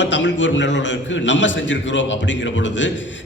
நம்ம தமிழ் கூறும் நம்ம செஞ்சிருக்கிறோம் அப்படிங்கிற பொழுது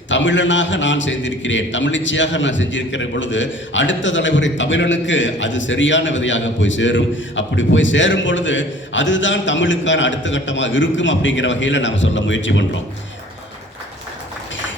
தமிழனாக நான் செய்திருக்கிறேன் தமிழிச்சியாக நான் செஞ்சிருக்கிற பொழுது அடுத்த தலைமுறை தமிழனுக்கு அது சரியான விதையாக போய் சேரும். அப்படி போய் சேரும் பொழுது அதுதான் தமிழுக்கான அடுத்த கட்டமாக இருக்கும் அப்படிங்கிற வகையில் நாம் சொல்ல முயற்சி பண்ணுறோம்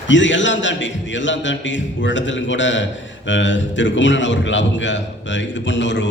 இது எல்லாம் தாண்டி இது எல்லாம் தாண்டி ஒரு இடத்துல கூட திரு குமணன் அவர்கள் அவங்க இது பண்ண ஒரு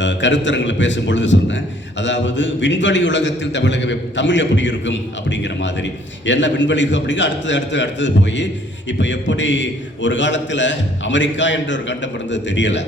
அஹ், கருத்தரங்களை பேசும் பொழுது சொன்னேன். அதாவது விண்வெளி உலகத்தில் தமிழக தமிழ் எப்படி இருக்கும் அப்படிங்கிற மாதிரி. என்ன விண்வெளி அப்படிங்க அடுத்தது அடுத்தது அடுத்தது போய் இப்போ எப்படி ஒரு காலத்தில் அமெரிக்கா என்ற ஒரு கண்டம் இருந்தது தெரியலை.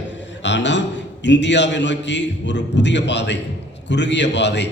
ஆனால் இந்தியாவை நோக்கி ஒரு புதிய பாதை குறுகிய பாதை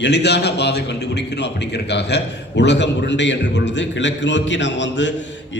எளிதான பாதை கண்டுபிடிக்கணும் அப்படிங்கிறதுக்காக உலகம் உருண்டை என்ற பொழுது கிழக்கு நோக்கி நாம் வந்து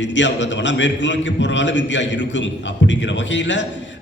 இந்தியாவுக்கு வந்தோம்னா மேற்கு நோக்கி போனாலும் இந்தியா இருக்கும் அப்படிங்கிற வகையில்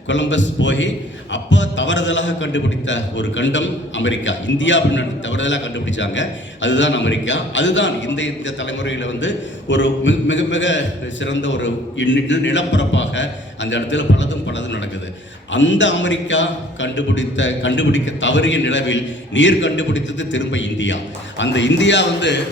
கொலம்பஸ் போய் அப்போ தவறுதலாக கண்டுபிடித்த ஒரு கண்டம் அமெரிக்கா. இந்தியா அப்படின்னு தவறுதலாக கண்டுபிடிச்சாங்க. அதுதான் அமெரிக்கா. அதுதான் இந்த இந்த தலைமுறையில் வந்து ஒரு மிக மிக மிக சிறந்த ஒரு நிலப்பரப்பாக அந்த இடத்துல பலதும் பலதும் நடக்குது. அந்த அமெரிக்கா கண்டுபிடித்த கண்டுபிடிக்க தவறிய நிலவில் நீர் கண்டுபிடித்தது திரும்ப இந்தியா. அந்த இந்தியா வந்து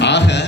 ஆக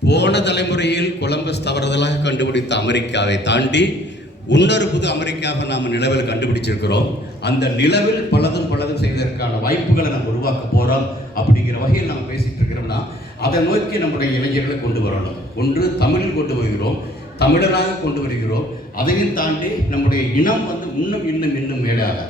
போன தலைமுறையில் கொலம்பஸ் தவறுதலாக கண்டுபிடித்த அமெரிக்காவை தாண்டி இன்னொரு புது அமெரிக்காவை நாம் நிலவில் கண்டுபிடிச்சிருக்கிறோம். அந்த நிலவில் பலதும் பலதும் செய்வதற்கான வாய்ப்புகளை நம்ம உருவாக்க போகிறோம் அப்படிங்கிற வகையில் நம்ம பேசிகிட்டு இருக்கிறோம்னா அதை நோக்கி நம்முடைய இளைஞர்களை கொண்டு வரணும். ஒன்று தமிழில் கொண்டு வருகிறோம். தமிழராக கொண்டு வருகிறோம். அதையும் தாண்டி நம்முடைய இனம் வந்து இன்னும் இன்னும் இன்னும் மேலாக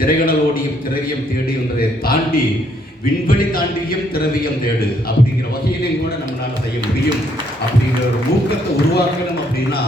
திரைகளோடியும் திரவியம் தேடி என்பதை தாண்டி விண்வெளி தாண்டியும் திரவியம் தேடு அப்படிங்கிற வகையிலையும் கூட நம்மளால் செய்ய முடியும் அப்படிங்கிற ஒரு ஊக்கத்தை உருவாக்கணும் அப்படின்னா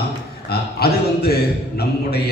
அது வந்து நம்முடைய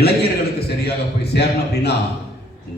இளைஞர்களுக்கு சரியாக போய் சேரணும் அப்படின்னா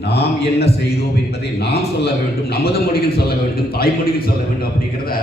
நாம் என்ன செய்தோம் என்பதை நாம் சொல்ல வேண்டும் நமது மொழியில் சொல்ல வேண்டும் தாய்மொழியில் சொல்ல வேண்டும் அப்படிங்கிறத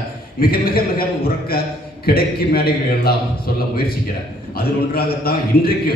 மிக மிக மிக உறக்க கிடைக்கும் மேடைகள் எல்லாம் சொல்ல முயற்சிக்கிறேன். அதில் ஒன்றாகத்தான் இன்றைக்கு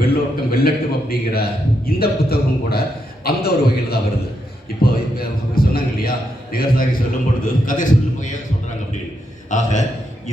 வெள்ளோட்டம் வெள்ளட்டும் அப்படிங்கிற இந்த புத்தகம் கூட அந்த ஒரு வகையில் தான் வருது. இப்போ இப்போ சொன்னாங்க இல்லையா நிகர்சாகி சொல்லும் பொழுது கதை சொல்லும் வகையாக சொல்கிறாங்க அப்படின்னு. ஆக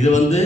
இது வந்து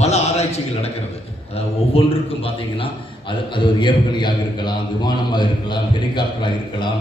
பல ஆராய்ச்சிகள் நடக்கிறது. அதாவது ஒவ்வொன்றுக்கும் பார்த்தீங்கன்னா அது அது ஒரு ஏவுகணையாக இருக்கலாம் விமானமாக இருக்கலாம் ஹெலிகாப்டராக இருக்கலாம்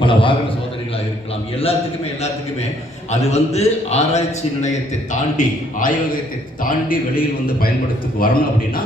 பல வாகன சோதனைகளாக இருக்கலாம். எல்லாத்துக்குமே எல்லாத்துக்குமே அது வந்து ஆராய்ச்சி நிலையத்தை தாண்டி ஆய்வகத்தை தாண்டி வெளியில் வந்து பயன்படுத்துக்கு வரணும் அப்படின்னா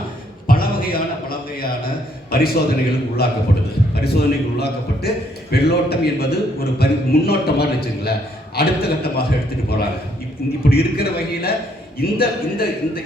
பல வகையான பல வகையான பரிசோதனைகளுக்கு உள்ளாக்கப்படுது பரிசோதனைக்கு உள்ளாக்கப்பட்டு வெள்ளோட்டம் என்பது ஒரு பரி முன்னோட்டமாக வச்சுங்களேன் அடுத்த கட்டமாக எடுத்துகிட்டு போகிறாங்க இப்- இப்படி இருக்கிற வகையில் இந்த இந்த இந்த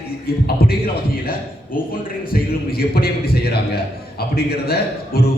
அப்படிங்கிற வகையில் ஒவ்வொன்றையும் செயலும் எப்படி எப்படி செய்கிறாங்க அப்படிங்கிறத ஒரு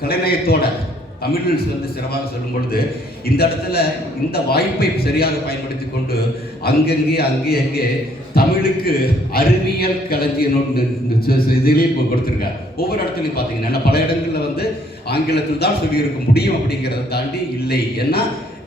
கலைநயத்தோட தமிழில் வந்து சிறப்பாக சொல்லும் பொழுது இந்த இடத்துல இந்த வாய்ப்பை சரியாக பயன்படுத்தி கொண்டு அங்கங்கே அங்கே அங்கே தமிழுக்கு அறிவியல் களஞ்சியம் இதிலே இப்போ ஒவ்வொரு இடத்துலையும் பார்த்தீங்கன்னா பல இடங்களில் வந்து ஆங்கிலத்தில் தான் சொல்லியிருக்க முடியும் அப்படிங்கிறத தாண்டி இல்லை. ஏன்னா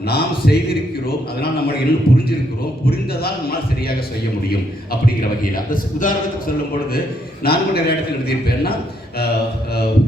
நாம் செய்திருக்கிறோம் அதனால் நம்ம இன்னும் புரிஞ்சிருக்கிறோம் புரிந்ததால் நம்மளால் சரியாக செய்ய முடியும் அப்படிங்கிற வகையில். அந்த உதாரணத்துக்கு சொல்லும் பொழுது நான் கூட நிறைய இடத்துல எழுதியிருப்பேன்னா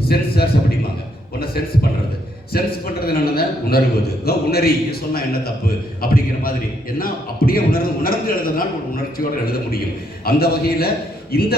சென்சர்ஸ் அப்படிம்பாங்க. ஒன்றை சென்ஸ் பண்ணுறது. சென்ஸ் பண்ணுறது என்னென்ன உணர்வது. இதோ உணரி சொன்னால் என்ன தப்பு? அப்படிங்கிற மாதிரி. என்ன அப்படியே உணர்ந்து உணர்ந்து எழுதுனால் ஒரு உணர்ச்சியோடு எழுத முடியும். அந்த வகையில் இந்த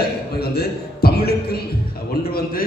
வந்து தமிழுக்கும் ஒன்று வந்து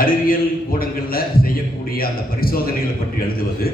அறிவியல் கூடங்களில் செய்யக்கூடிய அந்த பரிசோதனைகளை பற்றி எழுதுவது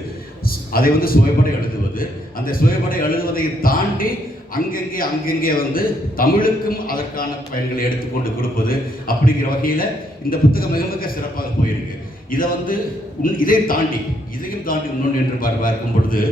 அதை வந்து சுவைப்பட எழுதுவது. அந்த சுவைப்பட எழுதுவதை தாண்டி அங்கங்கே அங்கங்கே வந்து தமிழுக்கும் அதற்கான பயன்களை எடுத்துக்கொண்டு கொடுப்பது அப்படிங்கிற வகையில் இந்த புத்தகம் மிக மிக சிறப்பாக போயிருக்கு. இதை வந்து உன் இதை தாண்டி இதையும் தாண்டி இன்னொன்று என்று பார்க்கும் பொழுது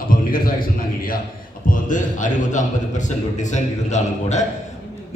அப்போ நிகர்சாகி சொன்னாங்க இல்லையா? அப்போ வந்து அறுபது ஐம்பது பெர்சன்ட் ஒரு டிசைன் இருந்தாலும் கூட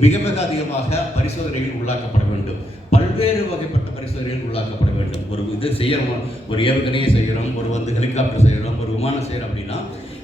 மிக மிக அதிகமாக பரிசோதனைகள் உள்ளாக்கப்பட வேண்டும். பல்வேறு வகைப்பட்ட பரிசோதனைகள் உள்ளாக்கப்பட வேண்டும். ஒரு இது செய்யறோம் ஒரு ஏவுகணையை செய்கிறோம் ஒரு வந்து ஹெலிகாப்டர் செய்கிறோம் ஒரு விமானம் செய்கிறோம் அப்படின்னா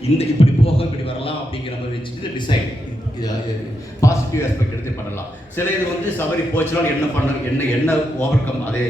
இந்த இப்படி போக இப்படி வரலாம் அப்படிங்கிற மாதிரி வச்சுட்டு டிசைன் பாசிட்டிவ் ஆஸ்பெக்ட் எடுத்து பண்ணலாம். சில இது வந்து சவரி போச்சுனால் என்ன பண்ண என்ன என்ன ஓவர் கம் அதை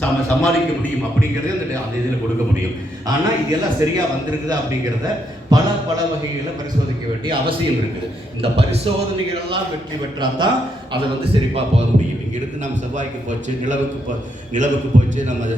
சம சமாளிக்க முடியும் அப்படிங்கிறதே அந்த அந்த இதில் கொடுக்க முடியும். ஆனால் இதெல்லாம் சரியாக வந்திருக்குது அப்படிங்கிறத பல பல வகைகளில் பரிசோதிக்க வேண்டிய அவசியம் இருக்குது. இந்த பரிசோதனைகளெல்லாம் வெற்றி பெற்றால் தான் அதை வந்து சரிப்பாக போக முடியும். இங்கிருந்து நம்ம செவ்வாய்க்கு போச்சு நிலவுக்கு போ நிலவுக்கு போச்சு நம்ம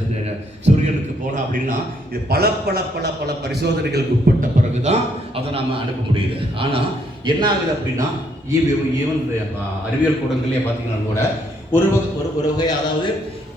சூரியனுக்கு போனோம் அப்படின்னா இது பல பல பல பல பரிசோதனைகளுக்கு உட்பட்ட பிறகு தான் அதை நாம் அனுப்ப முடியுது. ஆனால் என்ன ஆகுது அப்படின்னா ஈவன் அறிவியல் கூடங்களே பார்த்தீங்கன்னா கூட ஒரு வகை ஒரு ஒரு வகை அதாவது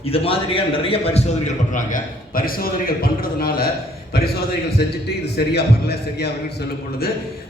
இது மாதிரியாக நிறைய பரிசோதனைகள் பண்ணுறாங்க பரிசோதனைகள் பண்ணுறதுனால பரிசோதனைகள் செஞ்சுட்டு இது சரியா வரல சரியா வரலன்னு சொல்லும் பொழுது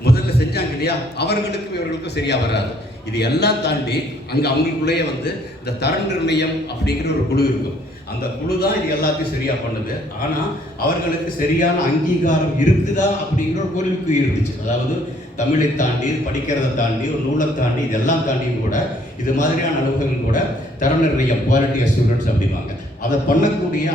முதல்ல செஞ்சாங்க இல்லையா? அவர்களுக்கும் இவர்களுக்கும் சரியா வராது. இது எல்லாம் தாண்டி அங்கே அவங்களுக்குள்ளேயே வந்து இந்த தர நிர்ணயம் அப்படிங்கிற ஒரு குழு இருக்கும். அந்த குழு தான் இது எல்லாத்தையும் சரியா பண்ணுது. ஆனால் அவர்களுக்கு சரியான அங்கீகாரம் இருக்குதா அப்படிங்கிற ஒரு கேள்விக்கு இருந்துச்சு. அதாவது தமிழை தாண்டி படிக்கிறதை தாண்டி ஒரு நூலை தாண்டி இதெல்லாம் தாண்டியும் கூட இது மாதிரியான அனுபவங்கள் கூட தரம் நிறைய குவாலிட்டி ஸ்டூடெண்ட்ஸ் அப்படிம்பாங்க. அதை பண்ணக்கூடிய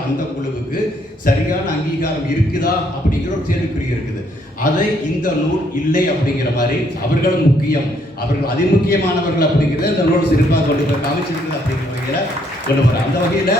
அந்த குழுவுக்கு சரியான அங்கீகாரம் இருக்குதா அப்படிங்கிற ஒரு கேள்விக்குறி இருக்குது. அதை இந்த நூல் இல்லை அப்படிங்கிற மாதிரி அவர்களும் முக்கியம். அவர்கள் அதிமுக்கியமானவர்கள் அப்படிங்கிறத இந்த நூல் சிறப்பாக கொண்டு போய் காமிச்சிருக்குது அப்படிங்கிற வகையில் கொண்டு போகிறேன் அந்த வகையில்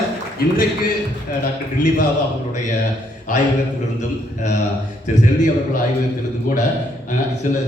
இன்றைக்கு டாக்டர் டில்லி பாபா அவர்களுடைய ஆய்வகத்திலிருந்தும் திரு செல்வி அவர்கள் ஆய்வகத்திலிருந்து கூட சில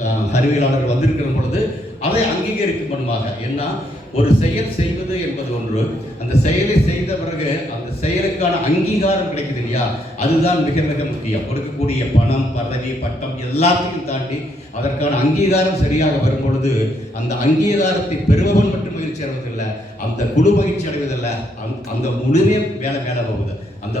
அறிவியலாளர்கள் வந்திருக்கிற பொழுது அதை அங்கீகரிக்கும் பண்ணுவாங்க ஏன்னா ஒரு செயல் செய்வது என்பது ஒன்று. அந்த செயலை செய்த பிறகு அந்த செயலுக்கான அங்கீகாரம் கிடைக்குது இல்லையா? அதுதான் மிக மிக முக்கியம். கொடுக்கக்கூடிய பணம் பதவி பட்டம் எல்லாத்தையும் தாண்டி அதற்கான அங்கீகாரம் சரியாக வரும் பொழுது அந்த அங்கீகாரத்தை பெறுபவன் மட்டும் மகிழ்ச்சி அடைவதில்லை. அந்த குழு மகிழ்ச்சி அடைவதில்லை. அந்த- அந்த முழுமையும் வேலை மேலே போகுது. அந்த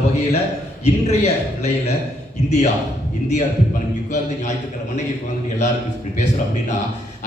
வகையில் இன்றைய நிலையில் இந்தியா இந்தியா இப்படி உட்கார்ந்து ஞாயிற்றுக்கிழமை அன்னைக்கு உட்கார்ந்து எல்லாருக்கும் இப்படி பேசுகிறோம் அப்படின்னா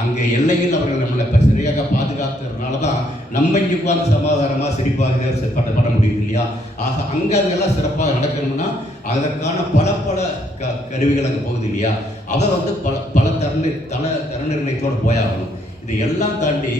அங்கே எல்லையில் அவர்கள் நம்மளை இப்போ சரியாக பாதுகாத்ததுனால தான் நம்ம இங்கே உட்கார்ந்து சமாதானமாக சிரிப்பாக பட பண்ண பண்ண இல்லையா? ஆக அங்கே அதெல்லாம் சிறப்பாக நடக்கணும்னா அதற்கான பல பல க கருவிகள் அங்கே போகுது இல்லையா? அதை வந்து பல பல தரணி தல தர நிர்ணயத்தோடு போயாகணும். இது எல்லாம் தாண்டி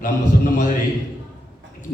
நம்ம சொன்ன மாதிரி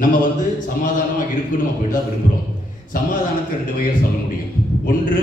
நம்ம வந்து சமாதானமாக இருக்கணும் அப்படின்னு தான் விரும்புகிறோம் சமாதானத்தை ரெண்டு வகையில் சொல்ல முடியும். ஒன்று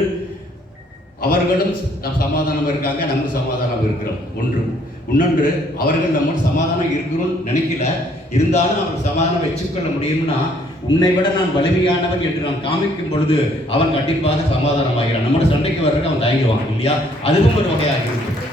அவர்களும் நம் சமாதானம் இருக்காங்க நம்ம சமாதானம் இருக்கிறோம். ஒன்று. இன்னொன்று அவர்கள் நம்ம சமாதானம் இருக்கிறோம்னு நினைக்கல. இருந்தாலும் அவர் சமாதானம் வச்சுக்கொள்ள முடியும்னா உன்னை விட நான் வலிமையானவன் என்று நான் காமிக்கும் பொழுது அவன் கண்டிப்பாக சமாதானம் ஆகிறான் நம்மளோட சண்டைக்கு வர்றதுக்கு அவன் தயங்குவான் இல்லையா? அதுவும் ஒரு வகையாக இருக்கு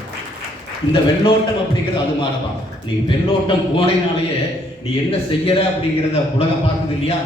இந்த வெள்ளோட்டம் அப்படிங்கிறது அது மாதிரிதான் நீ வெள்ளோட்டம் போனையினாலேயே நீ என்ன செய்யற அப்படிங்கிறத உலகம் பார்க்குது இல்லையா?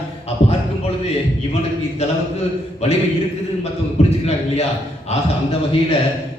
பார்க்கும் பொழுது இவனுக்கு இந்த அளவுக்கு வலிமை இருக்குதுன்னு மற்றவங்க புரிஞ்சுக்கிறாங்க இல்லையா? ஆக அந்த வகையில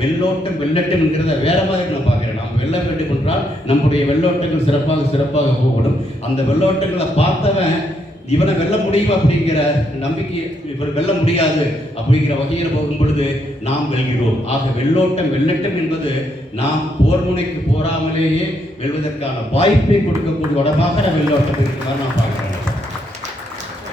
வெள்ளோட்டம் வெள்ளட்டம்ங்கிறத வேற மாதிரி நான் பார்க்கிறேன் நாம் வெல்ல வேண்டும் என்றால் நம்முடைய வெள்ளோட்டங்கள் சிறப்பாக சிறப்பாக போகணும். அந்த வெள்ளோட்டங்களை பார்த்தவன் இவனை வெல்ல முடியும் அப்படிங்கிற நம்பிக்கை இவர் வெல்ல முடியாது அப்படிங்கிற வகையில் போகும் பொழுது நாம் வெல்கிறோம். ஆக வெள்ளோட்டம் வெள்ளட்டம் என்பது நாம் போர் முனைக்கு போராமலேயே வெல்வதற்கான வாய்ப்பை கொடுக்கக்கூடிய உடம்பாக வெள்ளோட்டம் இருக்கிறதா நான் பார்க்கிறேன்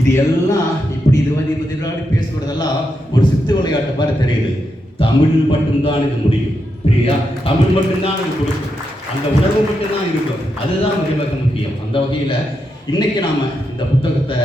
இது எல்லாம் இப்படி இது பதிலாடி பேசுவதெல்லாம் ஒரு சித்து விளையாட்டு மாதிரி தெரியுது. தமிழ் மட்டும்தான் இது முடியும். புரியா? தமிழ் மட்டும்தான் இது கொடுக்கும். அந்த உணர்வு மட்டும்தான் இருக்கும். அதுதான் மிக மிக முக்கியம். அந்த வகையில் இன்னைக்கு நாம் இந்த புத்தகத்தை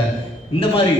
இந்த மாதிரி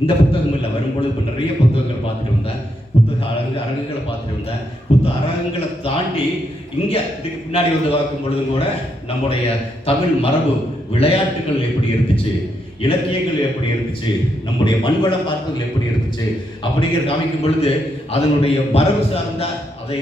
இந்த புத்தகம் இல்லை வரும்பொழுது இப்போ நிறைய புத்தகங்கள் பார்த்துட்டு வந்தேன். புத்தக அரங்கு அரங்குகளை பார்த்துட்டு வந்தேன். புத்தக அரங்குகளை தாண்டி இங்கே இதுக்கு பின்னாடி வந்து பார்க்கும் பொழுதும் கூட நம்முடைய தமிழ் மரபு விளையாட்டுகள் எப்படி இருந்துச்சு இலக்கியங்கள் எப்படி இருந்துச்சு நம்முடைய மண்வளம் பார்ப்பதில் எப்படி இருந்துச்சு அப்படிங்கிற காமிக்கும் பொழுது அதனுடைய மரபு சார்ந்த அதை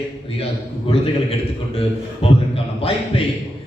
குழந்தைகளுக்கு எடுத்துக்கொண்டு போவதற்கான வாய்ப்பை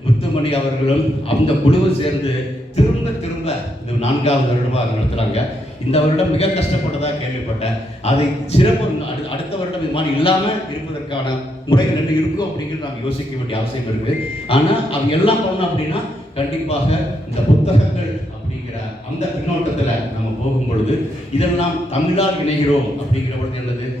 முத்துமணி அவர்களும் அந்த குழுவும் சேர்ந்து திரும்ப திரும்ப இது நான்காவது வருடமாக நடத்துகிறாங்க இந்த வருடம் மிக கஷ்டப்பட்டதாக கேள்விப்பட்டேன். அதை சிறப்பு அடு- அடுத்த வருடம் இது மாதிரி இல்லாமல் இருப்பதற்கான முறை ரெண்டு இருக்கும் அப்படிங்கிறது நாம் யோசிக்க வேண்டிய அவசியம் இருக்குது. ஆனால் அது எல்லாம் பண்ணோம் அப்படின்னா கண்டிப்பாக இந்த புத்தகங்கள் அப்படிங்கிற அந்த பின்னோட்டத்தில் நம்ம போகும் பொழுது இதெல்லாம் தமிழால் இணைகிறோம் அப்படிங்கிற பொழுது என்னது?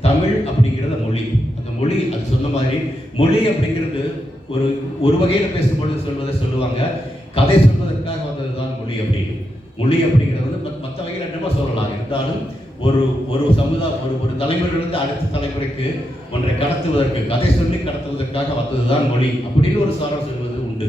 தமிழ் அப்படிங்கிறது மொழி. அந்த மொழி அது சொன்ன மாதிரி மொழி அப்படிங்கிறது ஒரு ஒரு வகையில் பேசும்பொழுது சொல்வதை சொல்லுவாங்க. கதை சொல்ல வந்தது தான் மொழி அப்படின்னு மொழி அப்படிங்கிறது வந்து மற்ற வகையில் என்னமோ சொல்லலாம். இருந்தாலும் ஒரு ஒரு சமுதாய ஒரு ஒரு தலைமுறையிலிருந்து அடுத்த தலைமுறைக்கு ஒன்றை கடத்துவதற்கு கதை சொல்லி கடத்துவதற்காக வந்தது தான் மொழி அப்படின்னு ஒரு சாரம் சொல்வது உண்டு.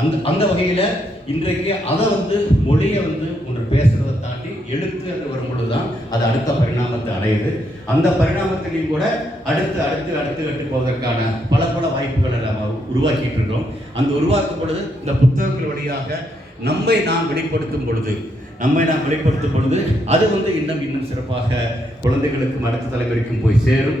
அந்த அந்த வகையில் இன்றைக்கு அதை வந்து மொழியை வந்து ஒன்று பேசுறதை தாண்டி எழுத்து என்று வரும்பொழுது தான் அது அடுத்த பரிணாமத்தை அடையுது. அந்த பரிணாமத்திலையும் கூட அடுத்து அடுத்து அடுத்து கட்டு போவதற்கான பல பல வாய்ப்புகளை நம்ம உருவாக்கிட்டு இருக்கோம் அந்த உருவாக்கும் பொழுது இந்த புத்தகங்கள் வழியாக நம்மை நாம் வெளிப்படுத்தும் பொழுது நம்மை நாம் வெளிப்படுத்தும் பொழுது அது வந்து இன்னும் இன்னும் சிறப்பாக குழந்தைகளுக்கும் அடுத்த தலைமுறைக்கும் போய் சேரும்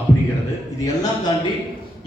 அப்படிங்கிறது. இது எல்லாம் தாண்டி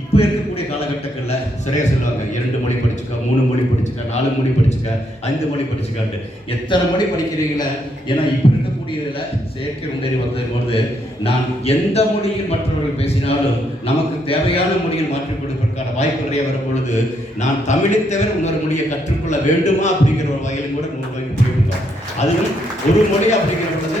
இப்போ இருக்கக்கூடிய காலகட்டங்களில் சிறைய சொல்லுவாங்க இரண்டு மொழி படிச்சுக்க மூணு மொழி படிச்சுக்க நாலு மொழி படிச்சுக்க ஐந்து மொழி படிச்சுக்கான்ட்டு. எத்தனை மொழி படிக்கிறீங்களே? ஏன்னா இப்போ இருக்கக்கூடியதில் செயற்கை நுண்ணறி வந்தபோது நான் எந்த மொழியில் மற்றவர்கள் பேசினாலும் நமக்கு தேவையான மொழியில் மாற்றிக் கொடுப்பதற்கான வாய்ப்பு நிறைய வரும் பொழுது நான் தமிழை தவிர இன்னொரு மொழியை கற்றுக்கொள்ள வேண்டுமா அப்படிங்கிற ஒரு வகையிலும் கூட நூறு வகை போயிருக்கோம் அதுவும் ஒரு மொழி அப்படிங்கிற பொழுது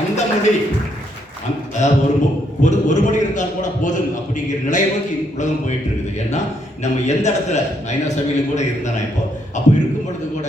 அந்த மொழி அதாவது ஒரு ஒரு ஒரு மணி இருந்தால் கூட போதும் அப்படிங்கிற நிலையை நோக்கி உலகம் போயிட்டு இருக்குது ஏன்னா நம்ம எந்த இடத்துல நயனா சபையில் கூட இருந்தேன் நான் இப்போ அப்போ இருக்கும் பொழுது கூட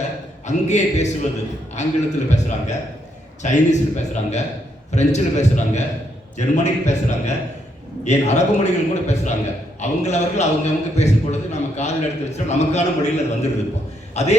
அங்கேயே பேசுவது ஆங்கிலத்தில் பேசுகிறாங்க சைனீஸில் பேசுகிறாங்க பிரெஞ்சில் பேசுகிறாங்க ஜெர்மனியில் பேசுகிறாங்க ஏன் அரபு மொழிகள் கூட பேசுகிறாங்க அவங்கள அவர்கள் அவங்க பேசும் பொழுது நம்ம காதில் எடுத்து வச்சுட்டோம் நமக்கான மொழியில் அது வந்துடுது இப்போ. அதே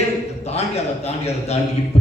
தாண்டி அதை தாண்டி அதை தாண்டி இப்போ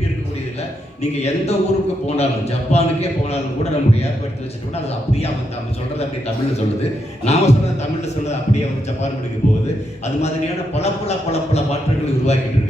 இருக்கக்கூடியதில் நீங்கள் எந்த ஊருக்கு போனாலும் ஜப்பானுக்கே போனாலும் கூட நம்முடைய ஏற்படுத்தி வச்சுட்டோம்னா அது அப்படியே அவன் நம்ம சொல்கிறது அப்படியே தமிழில் சொல்லுது. நாம சொல்கிறது தமிழில் சொல்கிறது அப்படியே வந்து ஜப்பான் மொழிக்கு போகுது. அது மாதிரியான பல பல பல பல மாற்றங்களை உருவாக்கிட்டு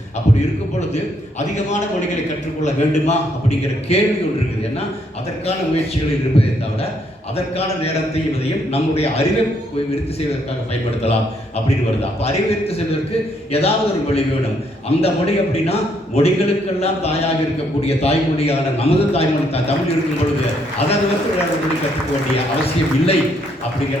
அப்படி இருக்கும் பொழுது அதிகமான மொழிகளை கற்றுக்கொள்ள வேண்டுமா அப்படிங்கிற கேள்வி ஒன்று இருக்குது. ஏன்னா அதற்கான முயற்சிகளில் இருப்பதை தவிர அதற்கான நேரத்தையும் இதையும் நம்முடைய அறிவை விருத்தி செய்வதற்காக பயன்படுத்தலாம் அப்படின்னு வருது. அப்போ அறிவை விருத்தி செய்வதற்கு ஏதாவது ஒரு மொழி வேணும். அந்த மொழி அப்படின்னா மொழிகளுக்கெல்லாம் தாயாக இருக்கக்கூடிய தாய்மொழியான நமது தாய்மொழி தான் தமிழ் இருக்கும் பொழுது அதை வந்து வேற மொழி கற்றுக்க வேண்டிய அவசியம் இல்லை அப்படிங்கிற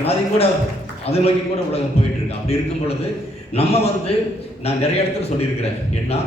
மாதிரி கூட அதை நோக்கி கூட உலகம் போயிட்டு இருக்கு. அப்படி இருக்கும் பொழுது நம்ம வந்து நான் நிறைய இடத்துல சொல்லியிருக்கிறேன். ஏன்னா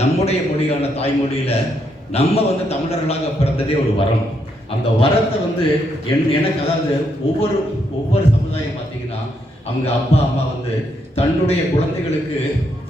நம்முடைய மொழியான தாய்மொழியில் நம்ம வந்து தமிழர்களாக பிறந்ததே ஒரு வரம். அந்த வரத்தை வந்து என் எனக்கு அதாவது ஒவ்வொரு ஒவ்வொரு சமுதாயம் பார்த்தீங்கன்னா அவங்க அப்பா அம்மா வந்து தன்னுடைய குழந்தைகளுக்கு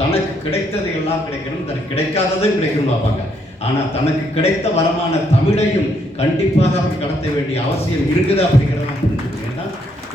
தனக்கு கிடைத்ததை எல்லாம் கிடைக்கணும் தனக்கு கிடைக்காததும் கிடைக்கணும் பார்ப்பாங்க. ஆனால் தனக்கு கிடைத்த வரமான தமிழையும் கண்டிப்பாக அவர் கடத்த வேண்டிய அவசியம் இருக்குது அப்படிங்கிறத நான் ஏன்னா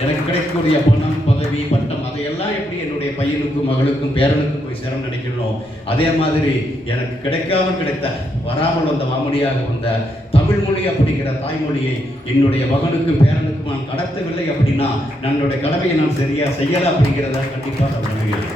எனக்கு கிடைக்கக்கூடிய பணம் பதவி பட்டம் அதையெல்லாம் எப்படி என்னுடைய பையனுக்கும் மகளுக்கும் பேரனுக்கும் போய் சேரம் நினைக்கணும் அதே மாதிரி எனக்கு கிடைக்காமல் கிடைத்த வராமல் வந்த வாமொழியாக வந்த தமிழ் மொழி அப்படிங்கிற தாய்மொழியை என்னுடைய மகனுக்கும் பேரனுக்கும் நான் கடத்தவில்லை அப்படின்னா என்னுடைய கடமையை நான் சரியா செய்யலை அப்படிங்கிறத கண்டிப்பாக உணர்கிறேன்.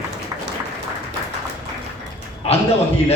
அந்த வகையில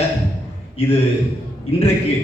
இது இன்றைக்கு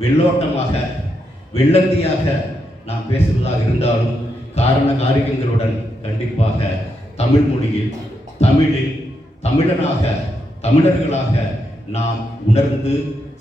வெள்ளோட்டமாக வெள்ளந்தியாக நாம் பேசுவதாக இருந்தாலும் காரண காரியங்களுடன் கண்டிப்பாக தமிழ் மொழியில் தமிழில் தமிழனாக தமிழர்களாக நாம் உணர்ந்து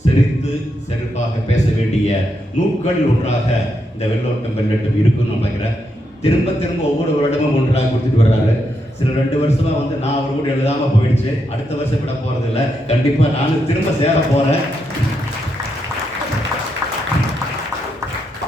சிரித்து சிறப்பாக பேச வேண்டிய நூல்களில் ஒன்றாக இந்த வெள்ளோட்டம் வெள்ளட்டம் இருக்குன்னு நினைக்கிறேன் திரும்ப திரும்ப ஒவ்வொரு வருடமும் ஒன்றாக கொடுத்துட்டு வர்றாரு. சில ரெண்டு வருஷமா வந்து நான் அவர் கூட எழுதாம போயிடுச்சு. அடுத்த வருஷம் விட போறது இல்லை. கண்டிப்பா நானும் திரும்ப சேர போறேன்.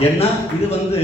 ஏன்னா இது வந்து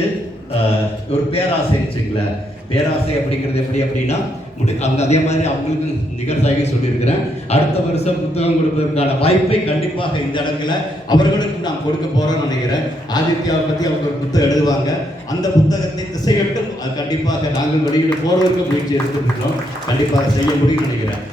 ஒரு பேராசை வச்சுங்களேன். பேராசை அப்படிங்கிறது எப்படி அப்படின்னா முடி அந்த அதே மாதிரி அவங்களுக்கு நிகழ்ச்சாக சொல்லியிருக்கிறேன். அடுத்த வருஷம் புத்தகம் கொடுப்பதற்கான வாய்ப்பை கண்டிப்பாக இந்த இடத்துல அவர்களுக்கு நாம் கொடுக்க போகிறோம்னு நினைக்கிறேன். ஆதித்யாவை பற்றி அவங்க ஒரு புத்தகம் எழுதுவாங்க. அந்த புத்தகத்தை திசைகட்டும் அது கண்டிப்பாக நாங்கள் வெளியிட போகிறதுக்கு முயற்சி எடுத்துருக்கிறோம் கண்டிப்பாக செய்ய முடியும்னு நினைக்கிறேன்.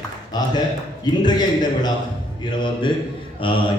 ஆக இன்றைய இந்த விழா இதில் வந்து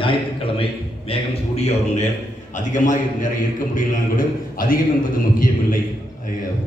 ஞாயிற்றுக்கிழமை மேகம் சூடிய ஒரு நேரம் அதிகமாக நிறைய இருக்க முடியலன்னு கூட அதிகம் என்பது முக்கியமில்லை.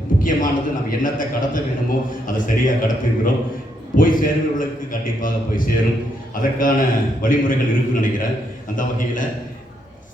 முக்கியமானது நம்ம என்னத்தை கடத்த வேணுமோ அதை சரியாக கடத்துகிறோம். போய் சேர்ந்தவர்களுக்கு கண்டிப்பாக போய் சேரும். அதற்கான வழிமுறைகள் இருக்குன்னு நினைக்கிறேன். அந்த வகையில்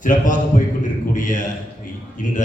சிறப்பாக போய்கொண்டிருக்கக்கூடிய இந்த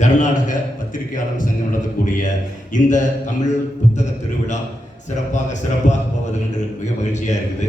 கர்நாடக பத்திரிகையாளர் சங்கம் நடத்தக்கூடிய இந்த தமிழ் புத்தக திருவிழா சிறப்பாக சிறப்பாக போவது என்று மிக மகிழ்ச்சியாக இருக்குது.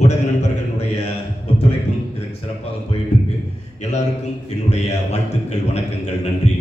ஊடக நண்பர்களுடைய ஒத்துழைப்பும் இதற்கு சிறப்பாக போயிட்டு எல்லாருக்கும் என்னுடைய வாழ்த்துக்கள் வணக்கங்கள் நன்றி